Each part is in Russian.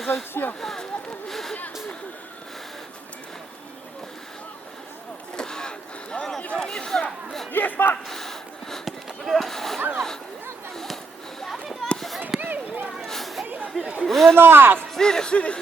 Ой, зачем? Есть, Марк! Вы нас! Шире, шире!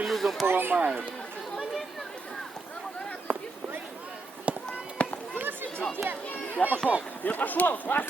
Ноги людям поломают. Я пошел! Я пошел! Вася!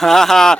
Ага.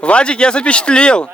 Вадик я запечатлел.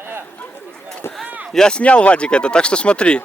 Я снял Вадик это, так что смотри.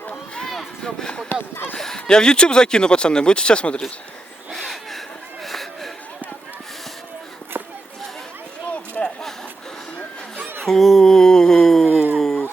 Я в YouTube закину, пацаны, будете сейчас смотреть. Фу.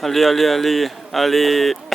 Али, али, али, али.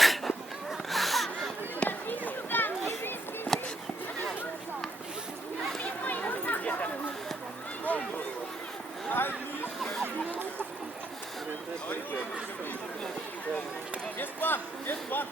Есть план! Есть план!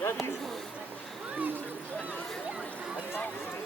Я вижу.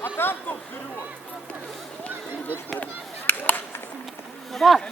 А там кто вперед? Давай!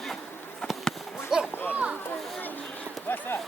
Вася!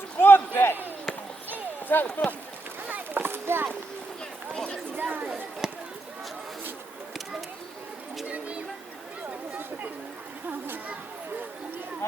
Секунд пять! Сядь, кто?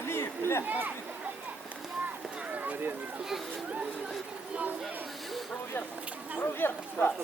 Али, бля! Вверх, вверх, да.